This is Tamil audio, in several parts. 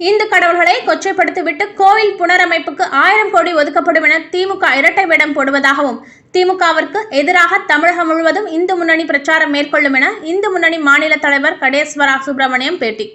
இந்து கடவுள்களை கொச்சைப்படுத்திவிட்டு கோவில் புனரமைப்புக்கு ஆயிரம் கோடி ஒதுக்கப்படும் என திமுக இரட்டை வேடம் போடுவதாகவும் திமுகவிற்கு எதிராக தமிழகம் முழுவதும் இந்து முன்னணி பிரச்சாரம் மேற்கொள்ளும் என இந்து முன்னணி மாநில தலைவர் கடேஸ்வரா சுப்பிரமணியம் பேட்டி.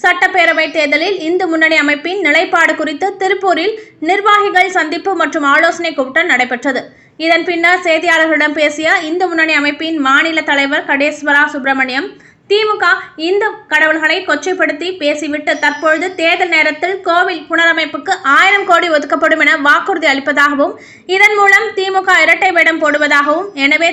சட்டப்பேரவை தேர்தலில் இந்து முன்னணி அமைப்பின் நிலைப்பாடு குறித்து திருப்பூரில் நிர்வாகிகள் சந்திப்பு மற்றும் ஆலோசனை கூட்டம் நடைபெற்றது. இதன் பின்னர் செய்தியாளர்களிடம் பேசிய இந்து முன்னணி அமைப்பின் மாநில தலைவர் கடேஸ்வரா சுப்பிரமணியம் திமுக இந்து கடவுள்களை கொச்சைப்படுத்தி பேசிவிட்டு தற்பொழுது தேர்தல் நேரத்தில் கோவில் புனரமைப்புக்கு ஆயிரம் கோடி ஒதுக்கப்படும் என வாக்குறுதி அளிப்பதாகவும் இதன் மூலம் திமுக இரட்டை வேடம் போடுவதாகவும் எனவே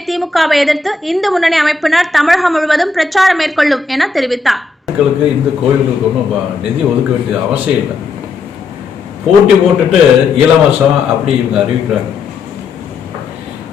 திமுகவை எதிர்த்து இந்து முன்னணி அமைப்பினர் தமிழகம் முழுவதும் பிரச்சாரம் மேற்கொள்ளும் என தெரிவித்தார். மக்களுக்கு இந்த கோயில்களுக்கு ஒன்றும் நிதி ஒதுக்க வேண்டிய அவசியம் இல்லை. போட்டி போட்டுட்டு இலவசம் அப்படி இவங்க அறிவிக்கிறாங்க.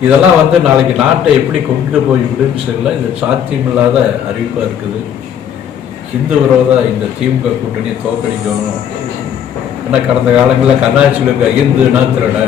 இதெல்லாம் வந்து நாளைக்கு நாட்டை எப்படி கொண்டு போய் விடுன்னு சொல்லல இது சாத்தியமில்லாத அறிவிப்பாக இருக்குது. இந்து விரோத இந்த திமுக கூட்டணியை தோக்கடிக்கணும். ஏன்னா கடந்த காலங்களில் கருணாநிதி சொல்லியிருக்க இந்து திருட?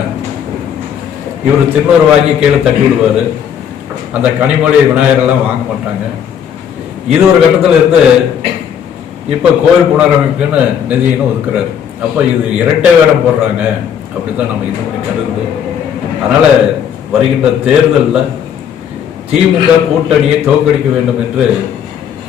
இவர் திருநூறு வாங்கி கீழே தட்டி விடுவார். அந்த கனிமொழி விநாயகரெல்லாம் வாங்க மாட்டாங்க. இது ஒரு கட்டத்தில் இருந்து இப்போ கோயில் புனரமைப்புன்னு நிதியின்னு ஒதுக்குறாரு. அப்போ இது இரட்டை வேடம் போடுறாங்க. அப்படி தான் நம்ம இது பண்ணி கருது அதனால் வருகின்ற தேர்தலில் திமுக கூட்டணியை தோற்கடிக்க வேண்டும் என்று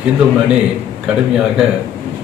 இந்து முன்னணி கடுமையாக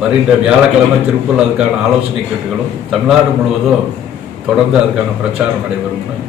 வருகின்ற வியாழக்கிழமை திருப்பூர் அதுக்கான ஆலோசனை கேட்டுகளும் தமிழ்நாடு முழுவதும் தொடர்ந்து அதுக்கான பிரச்சாரம் நடைபெறும்.